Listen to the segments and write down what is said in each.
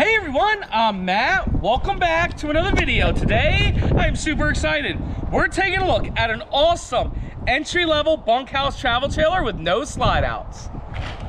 Hey everyone, I'm Matt. Welcome back to another video. Today, I'm super excited. We're taking a look at an awesome entry-level bunkhouse travel trailer with no slide outs.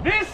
This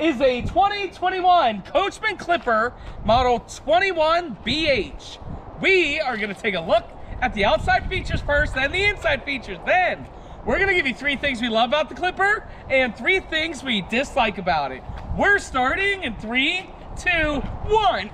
is a 2021 Coachmen Clipper Model 21BH. We are gonna take a look at the outside features first, then the inside features. Then, we're gonna give you three things we love about the Clipper and three things we dislike about it. We're starting in three, two, one.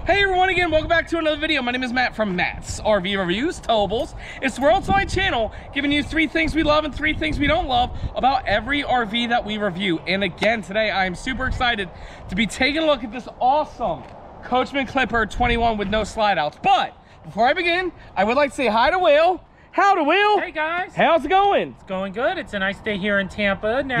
Hey everyone again, welcome back to another video. My name is Matt from Matt's RV Reviews, Towables. It's the world's only channel giving you three things we love and three things we don't love about every RV that we review. And again, today I am super excited to be taking a look at this awesome Coachmen Clipper 21 with no slide outs. But before I begin, I would like to say hi to Will. Howdy, Will. Hey guys, How's it going? it's going good. It's a nice day here in Tampa now.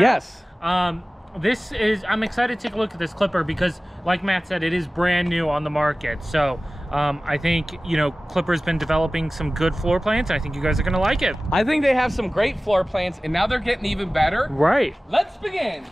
Yes. Um, this is I'm excited to take a look at this Clipper because, like Matt said, it is brand new on the market. So um, I think you know Clipper's been developing some good floor plans. And I think you guys are gonna like it. I think they have some great floor plans and now they're getting even better. Right. Let's begin.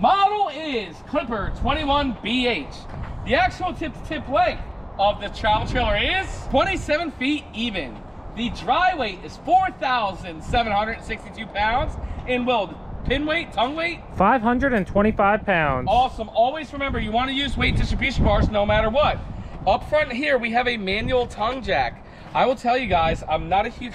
Model is Clipper 21BH. The actual tip-to-tip length of the travel trailer is 27 feet even. The dry weight is 4,762 pounds. And will pin weight, tongue weight, 525 pounds. Awesome. Always remember, you want to use weight distribution bars no matter what. Up front here, we have a manual tongue jack. I will tell you guys, I'm not a huge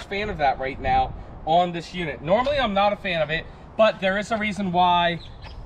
fan of that right now on this unit. Normally, I'm not a fan of it, but there is a reason why.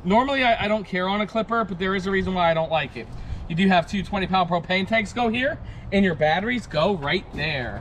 Normally, I, I don't care on a clipper, but there is a reason why I don't like it. You do have two 20-pound propane tanks go here, and your batteries go right there.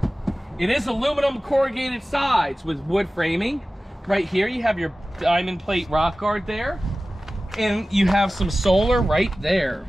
It is aluminum corrugated sides with wood framing. Right here, you have your diamond plate rock guard there. And you have some solar right there.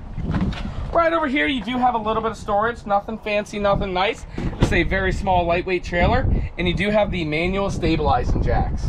Right over here, you do have a little bit of storage. Nothing fancy, nothing nice. It's a very small, lightweight trailer. And you do have the manual stabilizing jacks.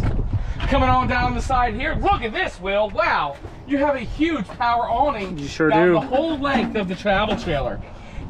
Coming on down the side here, look at this, Will. Wow. You have a huge power awning You sure down do. the whole length of the travel trailer.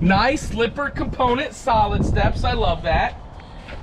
Nice slipper component, solid steps. I love that.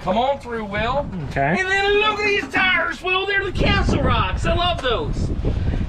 Come on through, Will. Okay. And then look at these tires, Will. They're the Castle Rocks. I love those.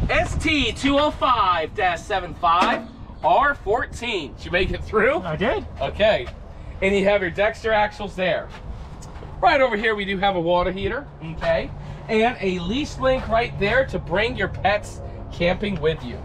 ST205-75 R14. Did you make it through? I did. Okay. And you have your Dexter axles there. Right over here, we do have a water heater, okay? And a leash link right there to bring your pets camping with you.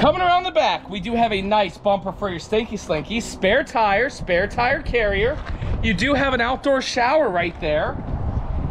Coming around the back, we do have a nice bumper for your Stinky Slinky. Spare tire, spare tire carrier. You do have an outdoor shower right there.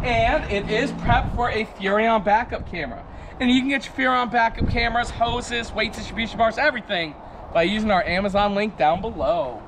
And it is prepped for a Furrion backup camera. And you can get your Furrion backup cameras, hoses, weight distribution bars, everything by using our Amazon link down below.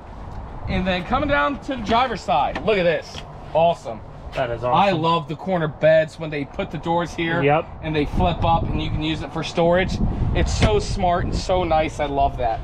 And then coming down to the driver's side, look at this. Awesome. That is awesome. I love the corner beds when they put the doors here Yep. and they flip up and you can use it for storage. It's so smart and so nice. I love that.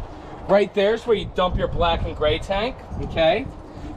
Right there's where you dump your black and gray tank, okay?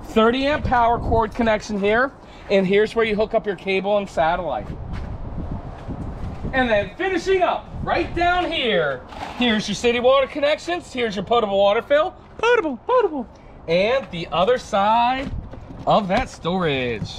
30 amp power cord connection here. And here's where you hook up your cable and satellite. And then finishing up right down here. Here's your city water connections. Here's your potable water fill. Potable, potable. And the other side of that storage.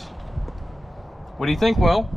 What do you think, Will?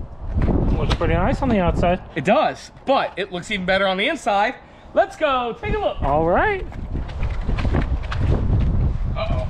Looks pretty nice on the outside. It does, but it looks even better on the inside. Let's go take a look. All right. Uh-oh.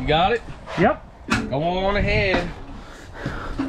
You got it? Yep. Go on ahead.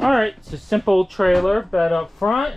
All right. It's a simple trailer, bed up front,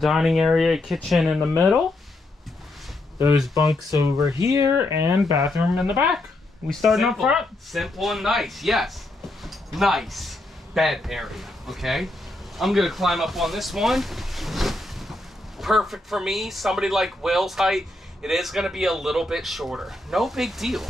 dining area, kitchen in the middle. Those bunks over here, and bathroom in the back. We starting up front. Simple and nice, yes. Nice bed area, okay? I'm gonna climb up on this one. Perfect for me, somebody like Will's height. It is gonna be a little bit shorter. No big deal.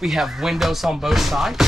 We have windows on both sides.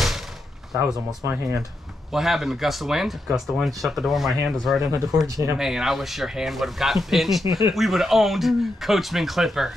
That was almost my hand. What happened? A gust of wind? Gust of wind shut the door. My hand is right in the door jam. Man, I wish your hand would have gotten pinched. we would have owned Coachmen Clipper.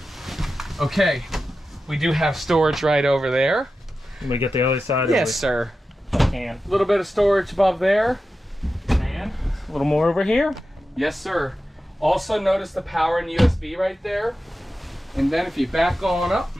Okay, we do have storage right over there. Let me get the other side. Yes, sir. of can. A little bit of storage above there. And a little more over here. Yes, sir. Also notice the power and USB right there. And then if you back on up.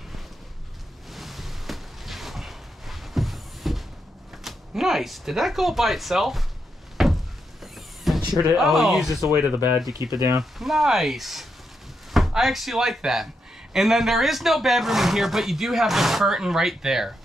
Nice. Did that go up by itself? Sure to, oh, Oh. use this away to the bed to keep it down. Nice. I actually like that. And then there is no bedroom in here, but you do have the curtain right there.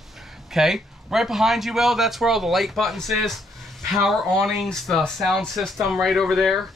Okay? Right behind you, Will, that's where all the light buttons is. Power awnings, the sound system right over there.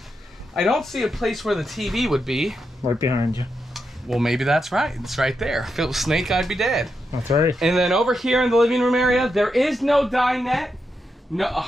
I don't see a place where the TV would be. Right behind you. Well, maybe that's right. It's right there. If it was Snake, I'd be dead. That's right. And then over here in the living room area, there is no dinette. No,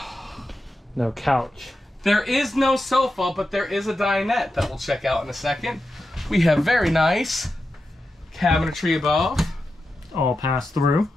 No couch. there is no sofa, but there is a dinette that we'll check out in a second. We have very nice cabinetry above. All pass through.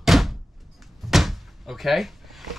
Okay,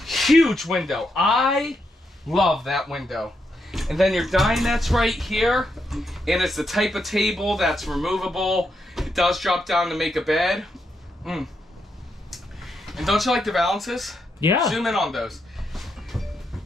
huge window. I love that window. And then your dinette's right here, and it's the type of table that's removable. It does drop down to make a bed. Mm. And don't you like the valances? Yeah. Zoom in on those.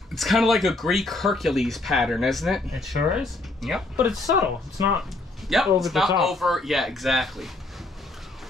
It's kind of like a Greek Hercules pattern, isn't it? It sure is. Yep. But it's subtle. It's not. Yep. Over it's not top. over. Yeah, exactly.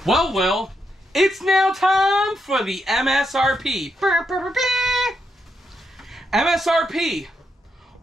Well, Will, it's now time for the MSRP. MSRP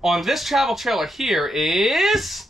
on this travel trailer here is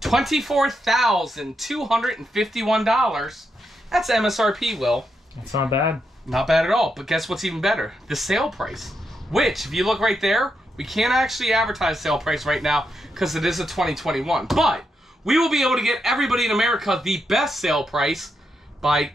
twenty-four thousand two hundred and fifty-one dollars. That's MSRP, Will. It's not bad. Not bad at all. But guess what's even better? The sale price. Which, if you look right there, we can't actually advertise sale price right now because it is a 2021. But we will be able to get everybody in America the best sale price by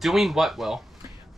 doing what, Will?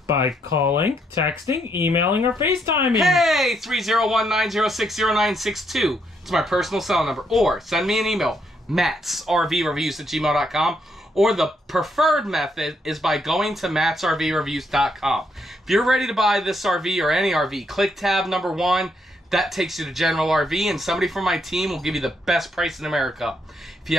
By calling, texting, emailing, or FaceTiming. Hey, 301-906-0962. It's my personal cell number. Or send me an email, mattsrvreviews at gmail.com. Or the preferred method is by going to mattsrvreviews.com. If you're ready to buy this RV or any RV, click tab number one. That takes you to General RV, and somebody from my team will give you the best price in America. If you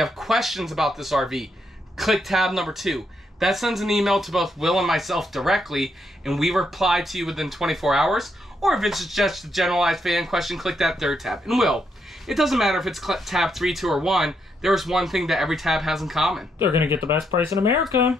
have questions about this RV, click tab number two. That sends an email to both Will and myself directly, and we reply to you within 24 hours. Or if it's just a generalized fan question, click that third tab. And Will, it doesn't matter if it's cl- tab 3, 2, or 1, there's one thing that every tab has in common. They're gonna get the best price in America.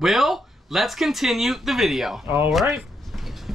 Will, let's continue the video. All right.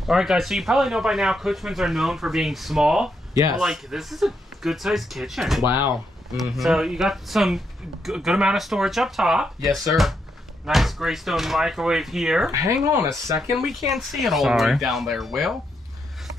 All right, guys. So you probably know by now, Coachmans are known for being small. Yes. But, like this is a good-sized kitchen. wow. Mm-hmm. So you got some g- good amount of storage up top. yes, sir. Nice Greystone microwave here. Hang on a second. We can't see it all the way down there, Will.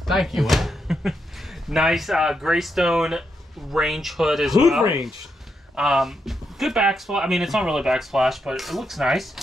Thank you, Will. Nice uh, Greystone range hood as Hood well. range. Um, good backsplash. I mean, it's not really backsplash, but it looks nice.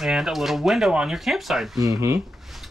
And a little window on your campsite. Mm-hmm.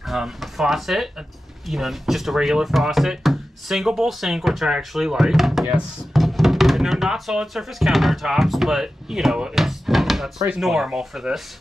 Um, faucet, uh, you know, just a regular faucet. Single bowl sink, which I actually like. Yes. And they're not solid surface countertops, but you know, it's that's Price point. normal for this.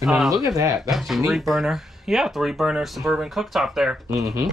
And then Um, look at that. That's Three unique. burner, yeah, three burner suburban cooktop there. Mm-hmm.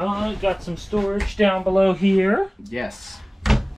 Uh, got some storage down below here. Yes.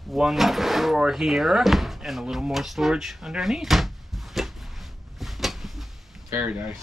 One drawer here, and a little more storage underneath. Very nice.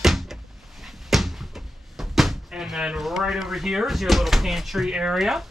And then right over here is your little pantry area.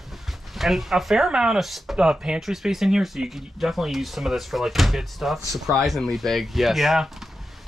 And a fair amount of uh, pantry space in here, so you could definitely use some of this for like your kids stuff. Surprisingly big. Yes. Yeah.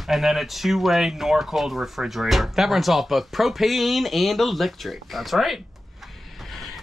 And then a two-way Norcold refrigerator. That runs off both propane and electric. That's right.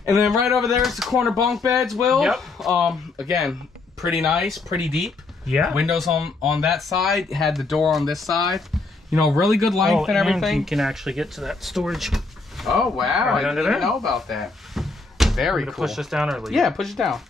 And then right over there is the corner bunk beds, Will. Yep. Um, again, pretty nice, pretty deep. Yeah. Windows on on that side, had the door on this side. You know, really good length oh, and everything. you can actually get to that storage. Oh wow! Right I under didn't there. know about that. Very cool. push this down early. Yeah, push it down.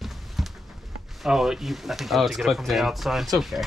Oh, you. I think you Oh, have to get it from clipped the in. outside. It's okay.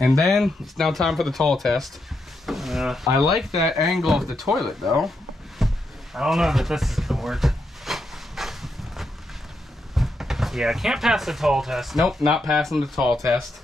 And then it's now time for the tall test. Uh, I like that angle of the toilet though. I don't know that this is gonna work. Yeah, I can't pass the tall test. Nope, not passing the tall test.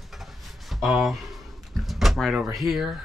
Um, right over here,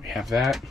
we have that.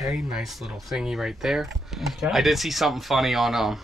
Okay, nice little thingy right there. Okay. I did see something funny on um,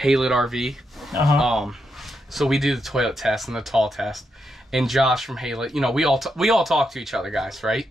Haylett RV. Uh-huh. Um, so we do the toilet test and the tall test, and Josh from Haylett, you know, we all t- we all talk to each other, guys, right?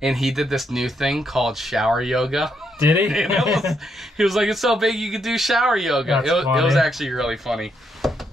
And he did this new thing called shower yoga. Did he? And it was, he was like, "It's so big, you could do shower yoga." It was, it was actually really funny.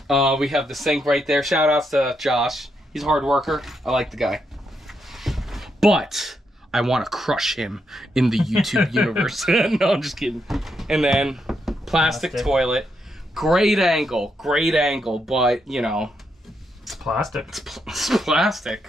Uh, we have the sink right there. Shout outs to Josh. He's a hard worker. I like the guy. But I want to crush him in the YouTube universe. no, I'm just kidding. And then plastic, Plastic. toilet. Great angle. Great angle. But, you know, It's plastic. it's plastic.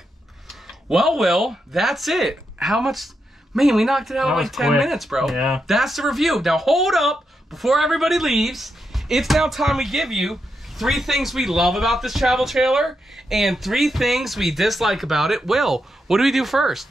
Well, Will, that's it. How much? Man, we knocked it out That in like 10 quick. minutes, bro. Yeah. That's the review. Now, hold up. Before everybody leaves, it's now time we give you three things we love about this travel trailer and three things we dislike about it. Will, what do we do first?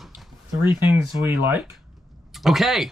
Three things we like. Okay.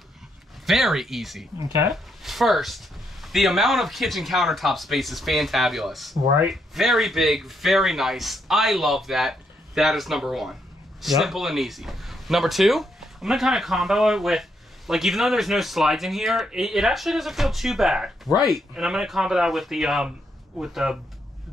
Very easy. Okay. First, the amount of kitchen countertop space is fantabulous. Right. Very big, very nice. I love that. That is number one. Yep. Simple and easy. Number two, I'm gonna kind of combo it with, like, even though there's no slides in here, it, it actually doesn't feel too bad. right. And I'm gonna combo that with the um with the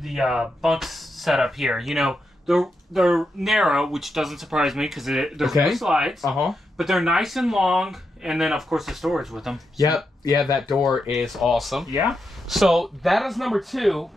the uh, bunks setup here. You know, they're they're narrow, which doesn't surprise me because there's no Okay. slides, Uh huh. but they're nice and long. And then of course the storage with them. Yep. Yeah, that door is awesome. Yeah. So that is number two.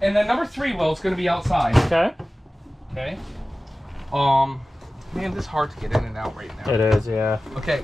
And then number three, Will, it's going to be outside. Okay. Okay. Um, man, this is hard to get in and out right now. It is. Yeah. Okay.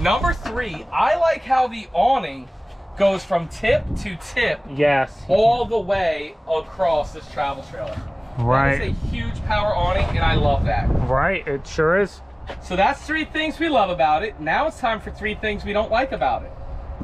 Number three, I like how the awning goes from tip to tip Yes. all the way across this travel trailer. Right. It's a huge power awning, and I love that. Right. It sure is. So that's three things we love about it. Now it's time for three things we don't like about it.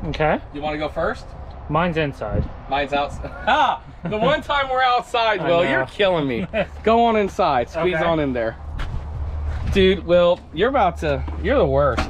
Okay. You want to go first? Mine's inside. Mine's outside. Ah, the one time we're outside, Will, you're killing me. Go on inside. Squeeze Okay. on in there. Dude, Will, you're about to. You're the worst.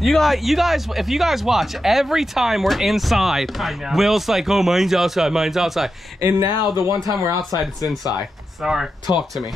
You guys, you guys, if you guys watch, every time we're inside, Will's like, "Oh, mine's outside, mine's outside," and now the one time we're outside, it's inside. Sorry. Talk to me.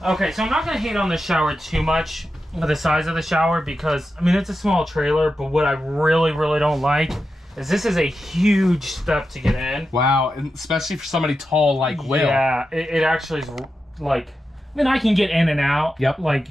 Okay, so I'm not gonna hate on the shower too much, the size of the shower, because I mean it's a small trailer. But what I really, really don't like is this is a huge step to get in. Wow, and especially for somebody tall like Will. Yeah, it, it actually is like. I mean, I can get in and out. Yep. Like,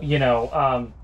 you know, um,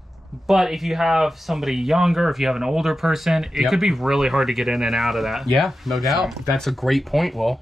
but if you have somebody younger, if you have an older person, it Yep. could be really hard to get in and out of that. Yeah, no doubt. That's a great point, Will.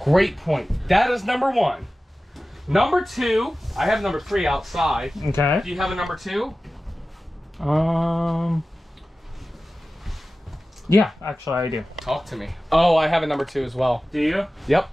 Great point. That is number one. Number two, I have number three outside. Okay. Do you have a number two? Um. Yeah, actually, I do. Talk to me. Oh, I have a number two as well. Do you? Yep.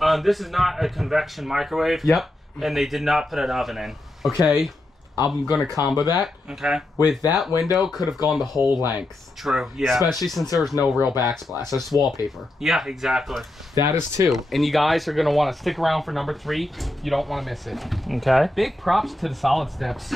Um, this is not a convection microwave, Yep. and they did not put an oven in. Okay. I'm gonna combo that Okay. with that window. Could have gone the whole length, True. Yeah. especially since there's no real backsplash. It's wallpaper. yeah. Exactly. That is two. And you guys are gonna want to stick around for number three. You don't want to miss it. Okay. Big props to the solid steps.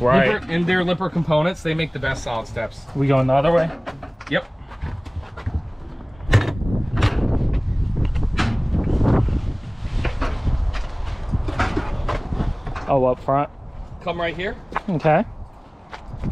Right. Lippert, and their Lippert components, they make the best solid steps. We going the other way? Yep. Oh, up front. Come right here. Okay.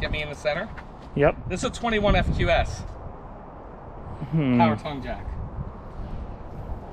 Get me in the center. Yep. This is a 21 FQS. Hmm. Power tongue jack.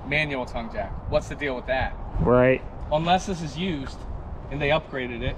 Manual tongue jack. What's the deal with that? Right. Unless this is used and they upgraded it.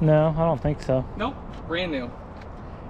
No, I don't think so. Nope. Brand new.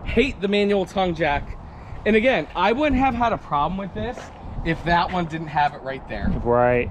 Hate the manual tongue jack. And again, I wouldn't have had a problem with this if that one didn't have it right there. Right.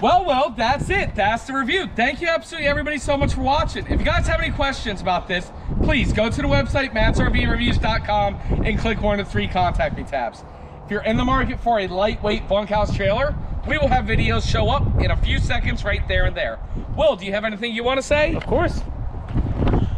Well, well, that's it. That's the review. Thank you absolutely everybody so much for watching. If you guys have any questions about this, please go to the website, mattsrvreviews.com and click one of the three contact me tabs. If you're in the market for a lightweight bunkhouse trailer, we will have videos show up in a few seconds right there and there. Will, do you have anything you want to say? Of course.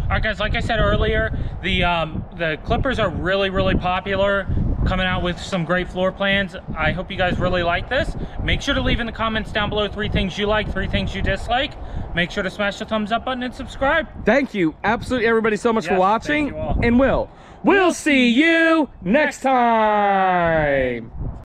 All right, guys. Like I said earlier, the um, the Clippers are really, really popular. Coming out with some great floor plans. I hope you guys really like this. Make sure to leave in the comments down below three things you like, three things you dislike. Make sure to smash the thumbs up button and subscribe. Thank you absolutely everybody so much for watching. thank you all. And Will, we'll see you next time.